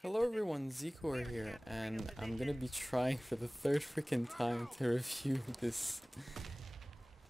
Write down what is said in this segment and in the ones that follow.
Hello everyone, Xicor here, and I'm gonna be trying for the third freaking time to review this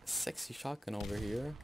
sexy shotgun over here.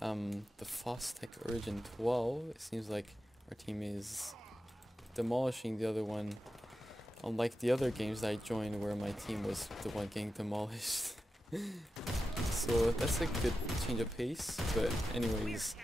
Um, the Fostech Origin 12. It seems like our team is demolishing the other one, unlike the other games that I joined where my team was the one getting demolished. so that's a good change of pace, but anyways,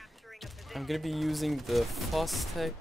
I'm gonna be using the Fostech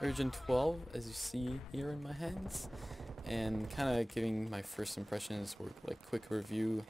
Origin 12 as you see here in my hands and kind of giving my first impressions or like quick review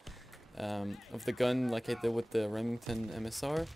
um, of the gun like I did with the Remington MSR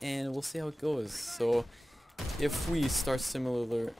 and we'll see how it goes. So if we start similar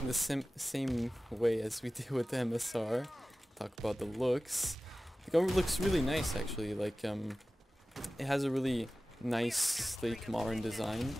in the sim same way as we did with the MSR talk about the looks the gun looks really nice actually like um, it has a really nice sleek modern design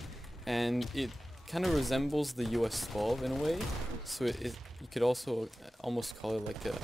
and it kind of resembles the US-12 in a way. So it, it, you could also uh, almost call it like a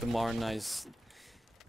the modernized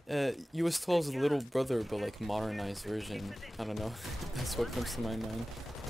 uh, US-12 is a little brother, but like modernized version. I don't know. That's what comes to my mind,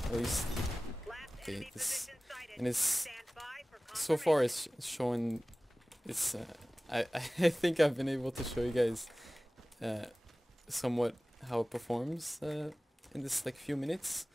at least. Okay, this and it's so far it's showing. It's uh, I I think I've been able to show you guys uh, somewhat how it performs uh, in this like few minutes,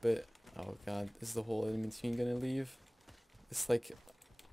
but Oh god, is the whole enemy team gonna leave? It's like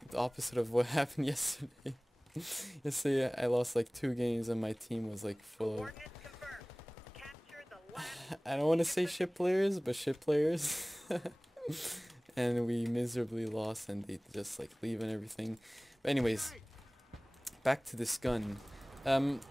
the opposite of what happened yesterday. yesterday I lost like two games and my team was like full of... I don't want to say ship players, but ship players. and we miserably lost and they just like leave and everything. But anyways, back to this gun. Um,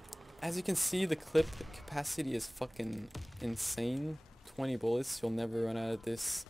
as you can see, the clip capacity is fucking insane. 20 bullets. You'll never run out of this.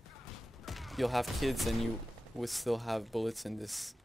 You'll have kids and you will still have bullets in this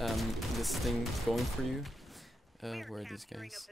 um, this thing going for you. Uh, where are these guys?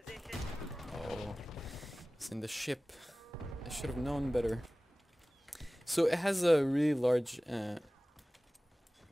Oh, it's in the ship. I should have known better. So it has a really large uh,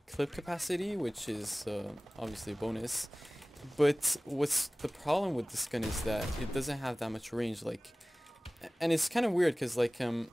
clip capacity, which is uh, obviously a bonus. But what's the problem with this gun is that it doesn't have that much range. Like and it's kind of weird because like um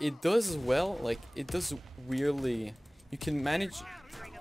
it does well like it does weirdly you can manage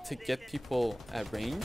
to get people at range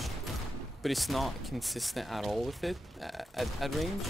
but it's not consistent at all with it at, at, at range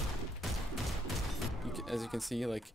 you can, as you can see like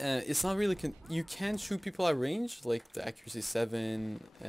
uh, it's not really you can shoot people at range like the accuracy 7 uh,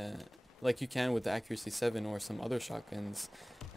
like you can with the accuracy 7 or some other shotguns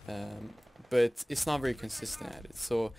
um, but it's not very consistent at it so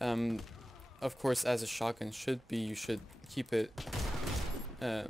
um, of course, as a shotgun should be, you should keep it, uh,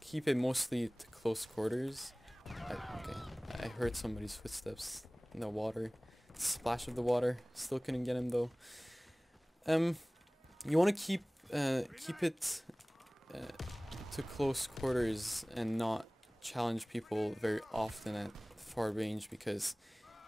keep it mostly to close quarters. I, okay, I heard somebody's footsteps in the water. Splash of the water. Still couldn't get him though. Um, you want to keep uh, keep it uh, to close quarters and not challenge people very often at far range because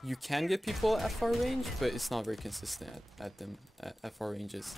you can get people at far range, but it's not very consistent at, at them at, far ranges.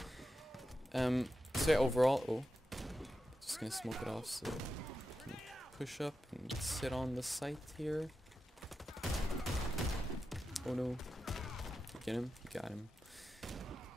Um, so yeah, overall, oh, just gonna smoke it off so push up and sit on the site here. Oh no, get him, you got him.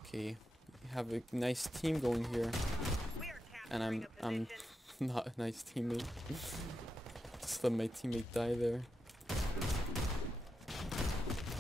Okay, have a nice team going here, and I'm I'm not a nice teammate. just let my teammate die there.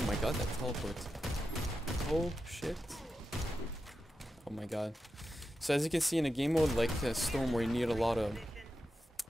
Oh my god, that teleports. Oh shit. Oh my god. So as you can see in a game mode like uh, Storm where you need a lot of...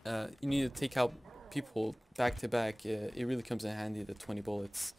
Uh, you need to take out people back to back, uh, it really comes in handy, the 20 bullets.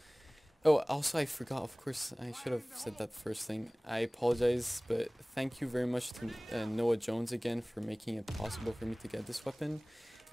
Oh, also I forgot, of course, I should have said that first thing. I apologize, but thank you very much to uh, Noah Jones again for making it possible for me to get this weapon.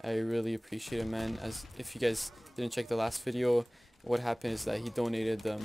I really appreciate it, man. As if you guys didn't check the last video, what happened is that he donated um,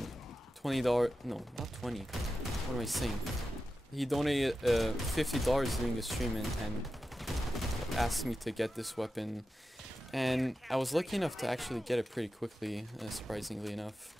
$20, no, not 20, what am I saying? He donated uh, $50 during the stream and, and asked me to get this weapon. And I was lucky enough to actually get it pretty quickly, uh, surprisingly enough.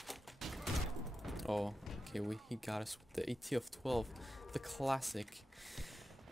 Oh, okay, we, he got us with the AT of 12, the classic.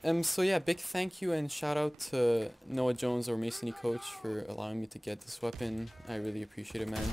Um, so yeah, big thank you and shout out to Noah Jones or Masony Coach for allowing me to get this weapon. I really appreciate it, man.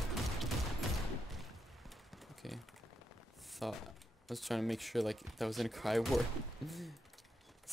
Thought I was trying to make sure like that was in a cry war.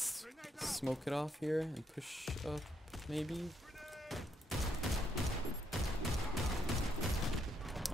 Smoke it off here and push up maybe.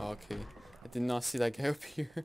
Okay, I did not see that guy up here.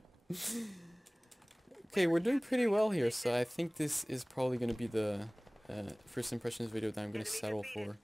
okay, we're doing pretty well here, so I think this is probably gonna be the uh, first impressions video that I'm gonna settle for.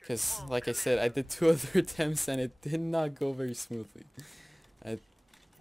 Because, like I said, I did two other attempts and it did not go very smoothly. I,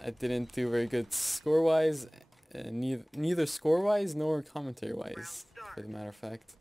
I didn't do very good score-wise, uh, neither, neither score-wise nor commentary-wise, for the matter of fact.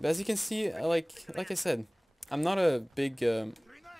But as you can see, uh, like like I said, I'm not a big um,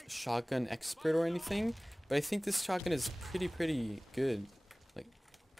shotgun expert or anything, but I think this shotgun is pretty, pretty good. Like,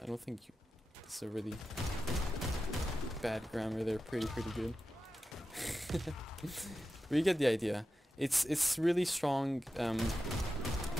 I don't think you, is a really bad grammar there, pretty, pretty good. we get the idea. It's it's really strong, um,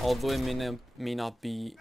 although it may not, may not be...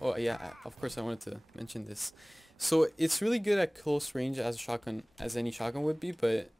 Oh yeah, of course I wanted to mention this. So it's really good at close range as a shotgun, as any shotgun would be, but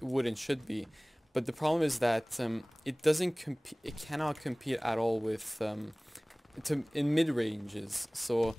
would and should be. But the problem is that um, it doesn't compete. It cannot compete at all with um, to in mid ranges. So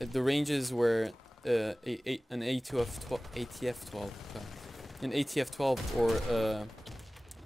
uh, the ranges where uh, a, a, an A2F 12, ATF 12, uh, an ATF 12 or uh,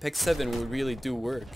PEQ 7 would really do work.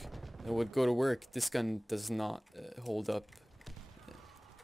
It would go to work. This gun does not uh, hold up.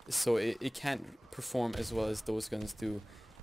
So it, it can't perform as well as those guns do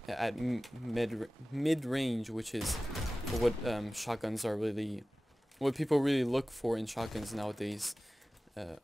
at mid mid range, which is what um, shotguns are really, what people really look for in shotguns nowadays. Uh,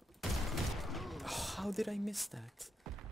how did I miss that?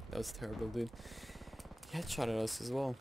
That was terrible, dude. He headshot at us as well.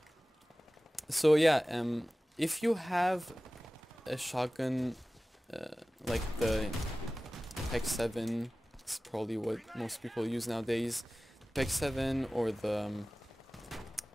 So yeah, um, if you have a shotgun uh, like the PEQ 7, it's probably what most people use nowadays. PEQ 7 or the um,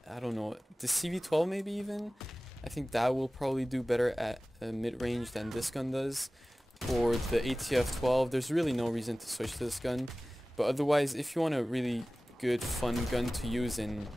I don't know, the CV12 maybe even. I think that will probably do better at uh, mid-range than this gun does. Or the ATF-12, there's really no reason to switch to this gun. But otherwise, if you want a really good, fun gun to use in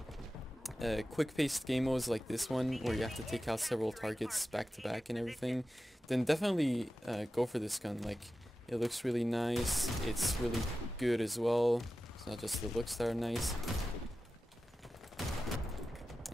uh, quick-paced game modes like this one, where you have to take out several targets back-to-back -back and everything, then definitely uh, go for this gun. Like, it looks really nice, it's really good as well. It's not just the looks that are nice.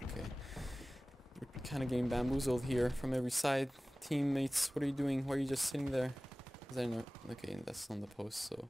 Okay. We're kind of getting bamboozled here from every side. Teammates, what are you doing? Why are you just sitting there? Is there no... Okay, that's on the post, so...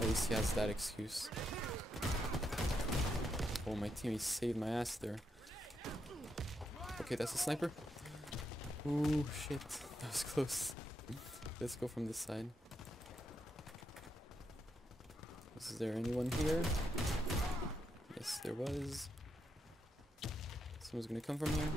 At least he has that excuse. Oh, my teammate saved my ass there. Okay, that's a sniper. Ooh, shit. That was close. Let's go from this side. Is there anyone here? Yes, there was. Someone's gonna come from here.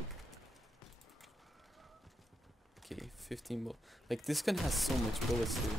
Okay, 15 bullets. Like, this gun has so much bullets, dude.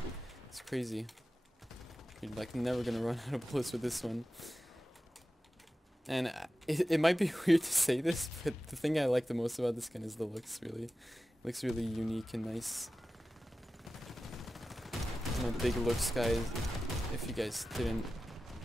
It's crazy. You're, like, never gonna run out of bullets with this one. And uh, it, it might be weird to say this, but the thing I like the most about this gun is the looks, really. It looks really unique and nice. I'm a big looks guy, if you guys didn't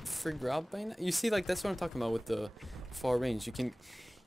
figure out by now. You see, like, that's what I'm talking about with the far range. You can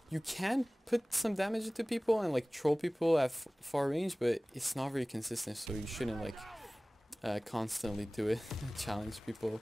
you can put some damage into people and like troll people at far range, but it's not very consistent, so you shouldn't like uh, constantly do it. Challenge people.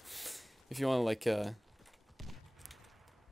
If you want to like uh,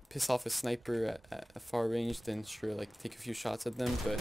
piss off a sniper at, at a far range, then sure, like take a few shots at them, but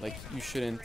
like you shouldn't.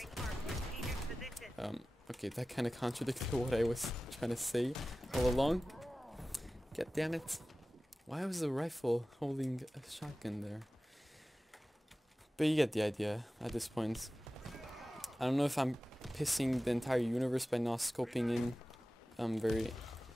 Um, okay, that kind of contradicted what I was trying to say all along. God damn it. Why was the rifle holding a shotgun there? But you get the idea at this point. I don't know if I'm pissing the entire universe by not scoping in um, very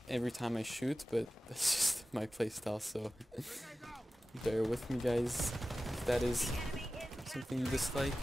every time I shoot, but that's just my playstyle, so bear with me guys if that is something you dislike.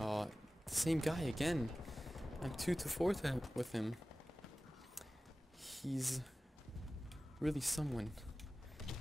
Oh, the same guy again. I'm 2 to 4 with him. He's really someone.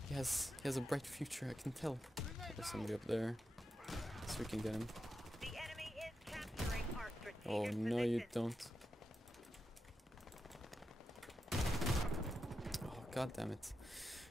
He has he has a bright future, I can tell. There's somebody up there. So we can get him. Oh no you don't. Oh god damn it.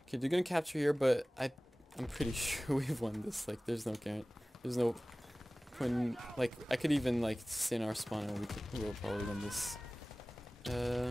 Okay, they're gonna capture here, but I I'm pretty sure we've won this. Like there's no guarantee there's no when like I could even like stay in our spawn and we could we'll probably win this. Uh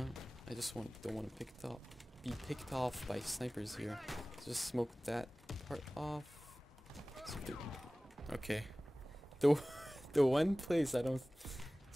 I just want don't want to pick up be picked off by snipers here. Just smoke that part off. Okay. The the one place I don't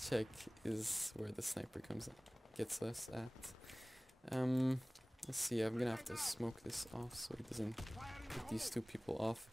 check is where the sniper comes gets us at. Um, let's see. I'm gonna have to smoke this off so it doesn't get these two people off.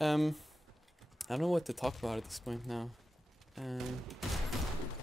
Um, I don't know what to talk about at this point now. Um,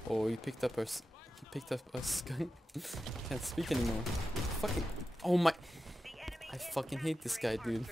oh, he picked up our he picked up skunk. Can't speak anymore. Fucking. Oh my. I fucking hate this guy, dude.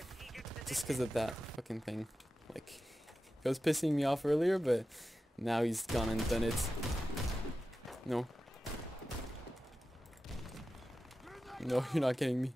Just because of that fucking thing. Like, it was pissing me off earlier, but now he's gone and done it. No. No, you're not getting me.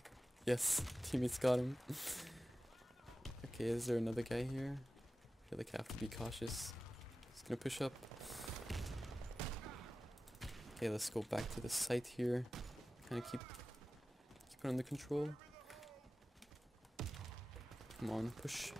Yes, teammates got him. okay, is there another guy here? Like have to be cautious. He's gonna push up. Okay, let's go back to the site here. Kind of keep keep it under control. Come on, push.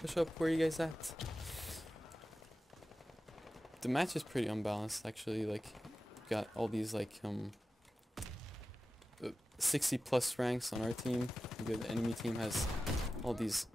Push up, where are you guys at? The match is pretty unbalanced actually, like, got all these like, um, uh, 60 plus ranks on our team. The enemy team has all these,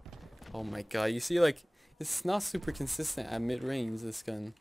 oh my god, you see like, it's not super consistent at mid-range, this gun.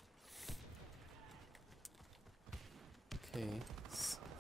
Okay,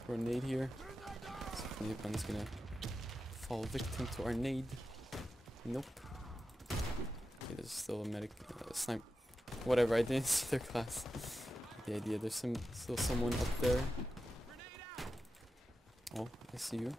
throw a nade here. So nade gun's gonna fall victim to our nade. Nope. Okay, there's still a medic, uh, snipe. Whatever, I didn't see their class. the idea, there's some still someone up there. Oh, I see you.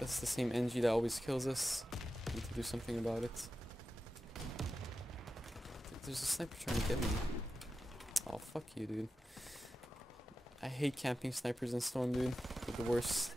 That's the same NG that always kills us. Need to do something about it. There's a sniper trying to get me. Oh, fuck you, dude. I hate camping snipers in Storm, dude. They're the worst.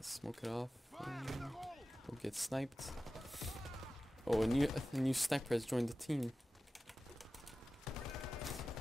Smoke it off. Um, we'll get sniped. Oh, a new a new sniper has joined the team.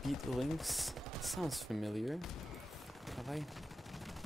Beat Lynx. sounds familiar. Have I?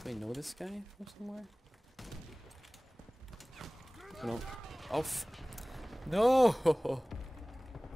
Do I know this guy from somewhere? No. Oh. No.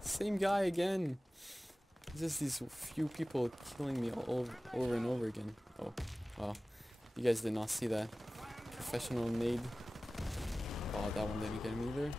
Same guy again. Just these few people killing me all over, and over again. Oh, wow. You guys did not see that. Professional nade. Oh, that one didn't get him either.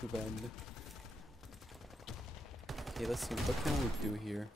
Too bad. Okay, let's see. What can we do here?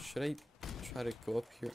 Should I try to go up here?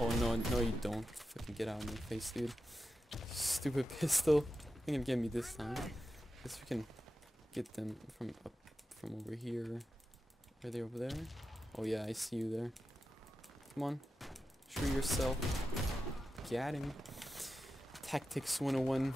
Oh, no, no, you don't. Fucking get out of my face, dude. Stupid pistol. You're gonna get me this time. Guess we can get them from up from over here. Are they over there? Oh yeah, I see you there. Come on. Show yourself. Get him. Tactics 101.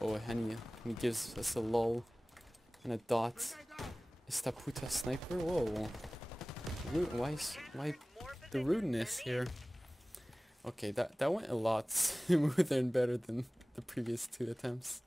Oh, Henny. Oh, he gives us a lull. And a dot. Is that puta sniper? Whoa. Why, why the rudeness here? Okay, that, that went a lot smoother and better than the previous two attempts.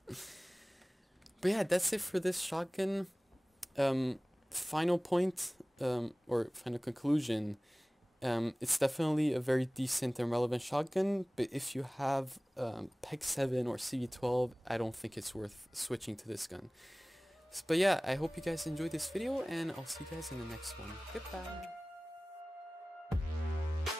But yeah, that's it for this shotgun. Um, final point, um, or final conclusion, um, it's definitely a very decent and relevant shotgun, but if you have um, PEQ 7 or CV12, I don't think it's worth switching to this gun. But yeah, I hope you guys enjoyed this video, and I'll see you guys in the next one. Goodbye!